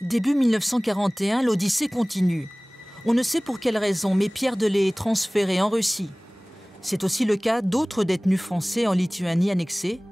Début 1941, l'Odyssée continue. On ne sait pour quelle raison, mais Pierre Delay est transféré en Russie. C'est aussi le cas d'autres détenus français en Lituanie annexée,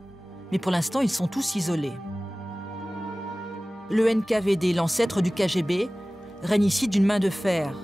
mais pour l'instant, ils sont tous isolés. Le NKVD, l'ancêtre du KGB, règne ici d'une main de fer.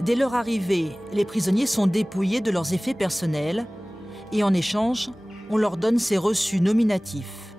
Dès leur arrivée, les prisonniers sont dépouillés de leurs effets personnels et en échange, on leur donne ces reçus nominatifs.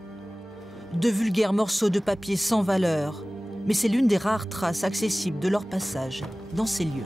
De vulgaires morceaux de papier sans valeur, mais c'est l'une des rares traces accessibles de leur passage dans ces lieux.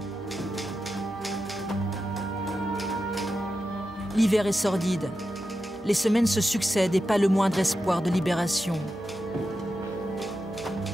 L'hiver est sordide. Les semaines se succèdent et pas le moindre espoir de libération.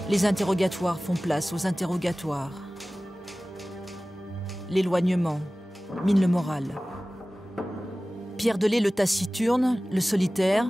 Les interrogatoires font place aux interrogatoires. L'éloignement mine le moral. Pierre Delay, le taciturne, le solitaire,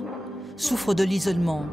souffre de l'isolement.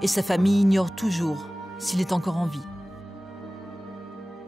Et sa famille ignore toujours s'il est encore en vie.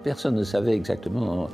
Personne ne savait exactement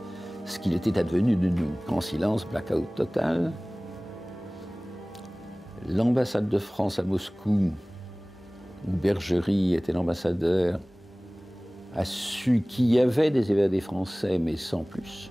ce qu'il était advenu d'une grand silence, blackout total. L'ambassade de France à Moscou, où Bergerie était l'ambassadeur, a su qu'il y avait des évadés français, mais sans plus.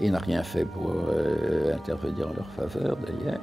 Et n'a rien fait pour euh, intervenir en leur faveur, d'ailleurs.